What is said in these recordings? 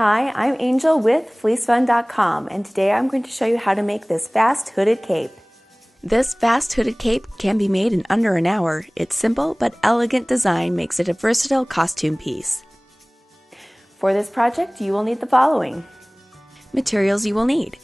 Hi, I'm Angel with FleeceFun.com and today I'm going to show you how to make this fast hooded cape. This fast hooded cape can be made in under an hour. Its simple but elegant design makes it a versatile costume piece. For this project, you will need the following. Materials you will need.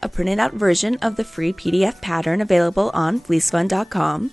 A printed out version of the free PDF pattern available on FleeceFun.com,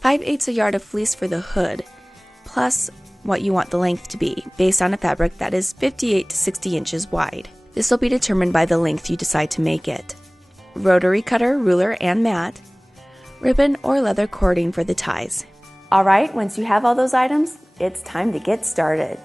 5 eighths a yard of fleece for the hood, plus what you want the length to be, based on a fabric that is 58 to 60 inches wide. This will be determined by the length you decide to make it. Rotary cutter, ruler, and mat, ribbon or leather cording for the ties. Alright, once you have all those items, it's time to get started.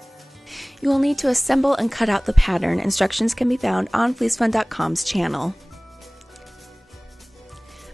You will need to assemble and cut out the pattern. Instructions can be found on FleeceFun.com's channel.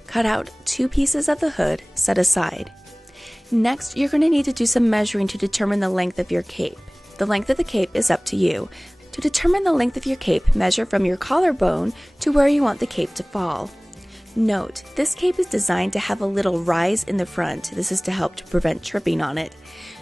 Cut out two pieces of the hood, set aside. Next, you're going to need to do some measuring to determine the length of your cape. The length of the cape is up to you. To determine the length of your cape, measure from your collarbone to where you want the cape to fall. Note, this cape is designed to have a little rise in the front. This is to help to prevent tripping on it.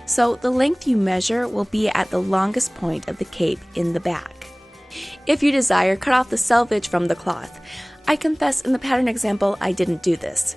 So the length you measure will be at the longest point of the cape in the back. If you desire, cut off the selvage from the cloth. I confess in the pattern example I didn't do this.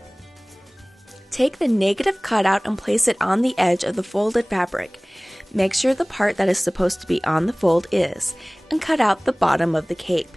Take the negative cutout and place it on the edge of the folded fabric. Make sure the part that is supposed to be on the fold is, and cut out the bottom of the cape.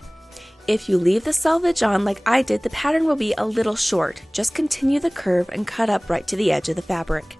If you leave the selvage on like I did, the pattern will be a little short. Just continue the curve and cut up right to the edge of the fabric.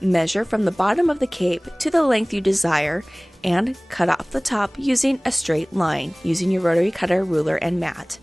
Measure from the bottom of the cape to the length you desire and cut off the top using a straight line using your rotary cutter, ruler, and mat.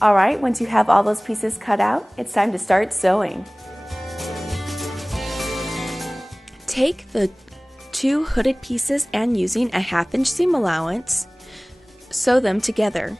Alright, once you have all those pieces cut out, it's time to start sewing. Take the two hooded pieces and using a half inch seam allowance, Sew them together.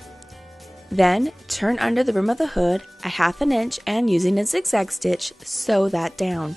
Then turn under the rim of the hood a half an inch and using a zigzag stitch, sew that down.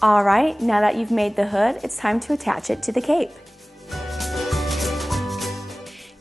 Alright, now that you've made the hood, it's time to attach it to the cape.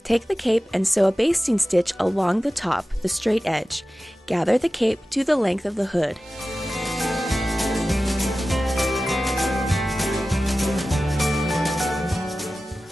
Take the cape and sew a basting stitch along the top, the straight edge. Gather the cape to the length of the hood.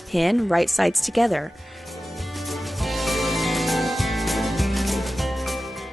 pin right sides together.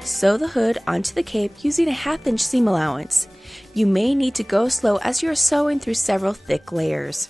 Sew the hood onto the cape using a half inch seam allowance. You may need to go slow as you are sewing through several thick layers.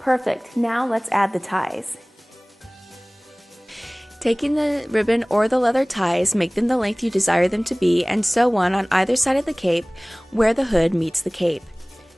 Perfect. Now let's add the ties. Taking the ribbon or the leather ties, make them the length you desire them to be and sew one on either side of the cape where the hood meets the cape.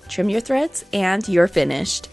Trim your threads and you're finished.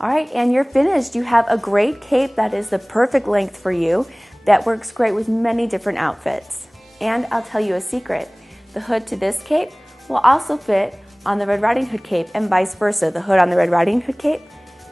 All right, and you're finished. You have a great cape that is the perfect length for you that works great with many different outfits. And I'll tell you a secret. The hood to this cape will also fit on the Red Riding Hood cape and vice versa. The hood on the Red Riding Hood cape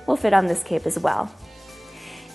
will fit on this cape as well.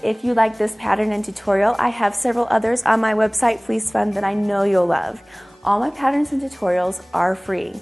If you like this pattern and tutorial, I have several others on my website, Fleece Fun, that I know you'll love. All my patterns and tutorials are free.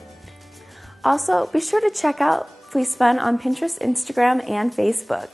Also, be sure to check out Fleece Fun on Pinterest, Instagram, and Facebook.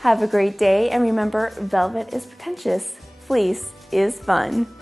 Have a great day, and remember velvet is pretentious, fleece is fun.